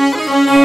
Música